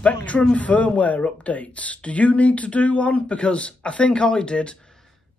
Spektrum firmware updates. Do you need to do one? Because I think I did.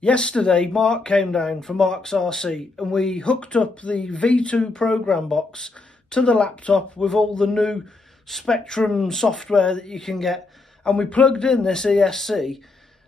Yesterday, Mark came down from Mark's RC and we hooked up the V2 program box to the laptop with all the new Spektrum software that you can get. And we plugged in this ESC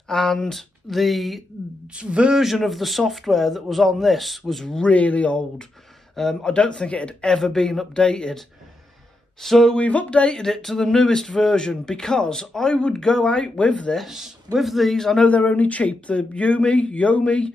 and the version of the software that was on this was really old. Um, I don't think it had ever been updated. So we've updated it to the newest version because I would go out with this, with these, I know they're only cheap, the Yumi, Yomi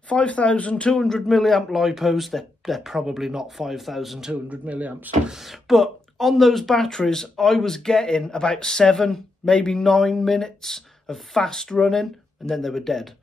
5200 milliamp lipos, they're, they're probably not 5200 milliamps, but on those batteries I was getting about seven, maybe nine minutes of fast running and then they were dead.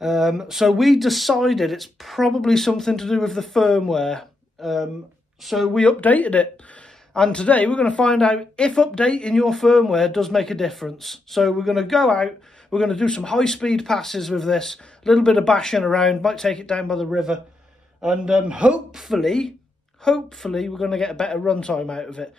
Um, so we decided it's probably something to do with the firmware. Um, so we updated it. And today we're going to find out if updating your firmware does make a difference. So we're going to go out, we're going to do some high speed passes with this, a little bit of bashing around, might take it down by the river. And um, hopefully, hopefully we're going to get a better runtime out of it.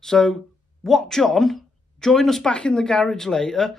So watch on, join us back in the garage later.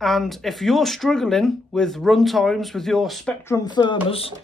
And if you're struggling with runtimes with your Spektrum Firmas,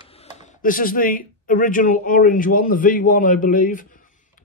this is the original orange one, the V1 I believe.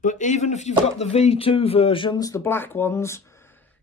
But even if you've got the V2 versions, the black ones,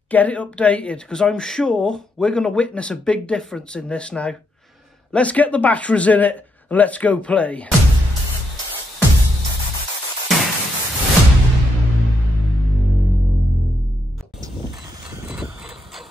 get it updated because I'm sure we're going to witness a big difference in this now. Let's get the batteries in it and let's go play.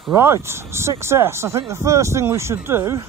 Right, 6S. I think the first thing we should do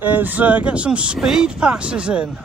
is uh, get some speed passes in.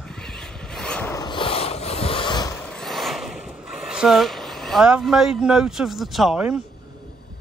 So I have made note of the time.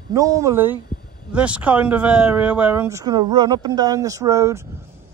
Normally, this kind of area where I'm just going to run up and down this road.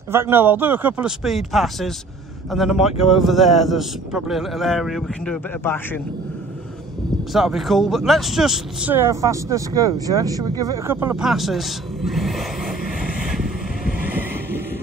In fact, no, I'll do a couple of speed passes and then I might go over there. There's probably a little area we can do a bit of bashing. So that'll be cool. But let's just see how fast this goes, yeah? Should we give it a couple of passes?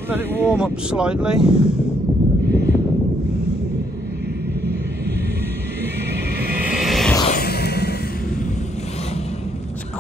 Let it warm up slightly.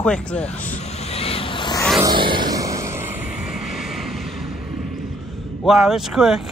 Quick this. Wow, it's quick.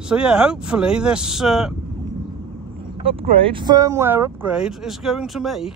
So yeah, hopefully this uh, upgrade, firmware upgrade, is going to make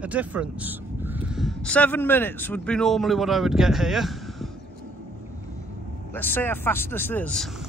a difference. Seven minutes would be normally what I would get here. Let's see how fast this is.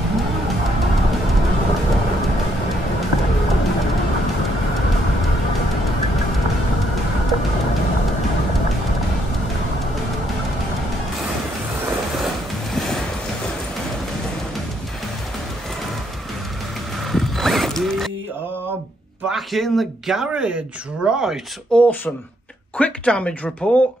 We are back in the garage. Right, awesome. Quick damage report.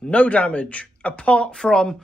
No damage, apart from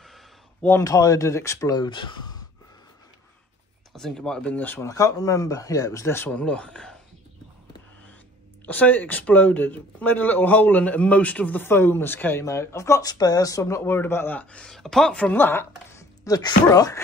one tyre did explode. I think it might have been this one. I can't remember. Yeah, it was this one, look. I say it exploded, made a little hole in it and most of the foam has came out. I've got spares, so I'm not worried about that. Apart from that, the truck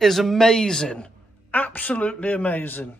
is amazing. Absolutely amazing.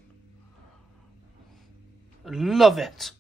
Love it.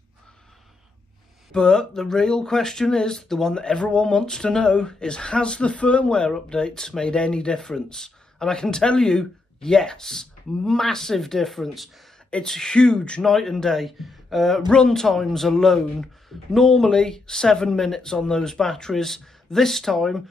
But the real question is, the one that everyone wants to know, is has the firmware updates made any difference? And I can tell you, yes, massive difference. It's huge, night and day. Uh, run times alone, normally seven minutes on those batteries. This time,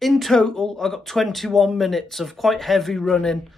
in total, I got 21 minutes of quite heavy running.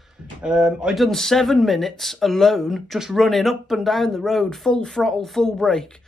Um, I done seven minutes alone, just running up and down the road, full throttle, full brake,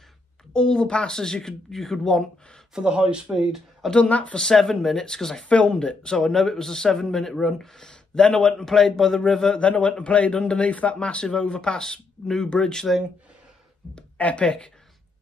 all the passes you could you could want for the high speed. I done that for seven minutes because I filmed it, so I know it was a seven minute run. Then I went and played by the river. Then I went and played underneath that massive overpass new bridge thing epic.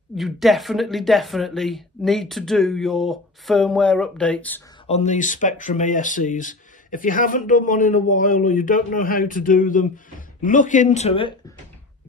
You definitely, definitely need to do your firmware updates on these Spektrum ESCs. If you haven't done one in a while or you don't know how to do them, look into it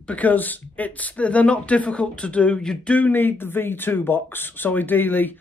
because it's they're not difficult to do. You do need the V2 box, so ideally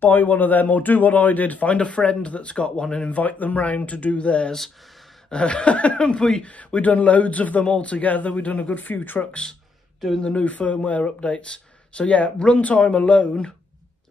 buy one of them or do what I did, find a friend that's got one and invite them round to do theirs. Uh, we we done loads of them all together. We've done a good few trucks doing the new firmware updates. So yeah, runtime alone,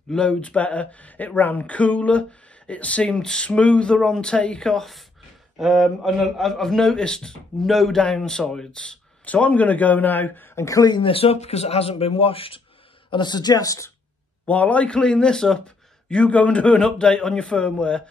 loads better. It ran cooler. It seemed smoother on takeoff. Um, and I've noticed no downsides. So I'm going to go now and clean this up because it hasn't been washed. And I suggest, while I clean this up, you go and do an update on your firmware.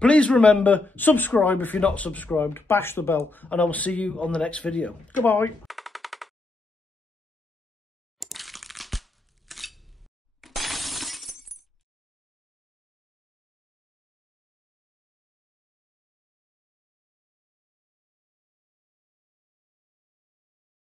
Please remember, subscribe if you're not subscribed, bash the bell, and I will see you on the next video. Goodbye.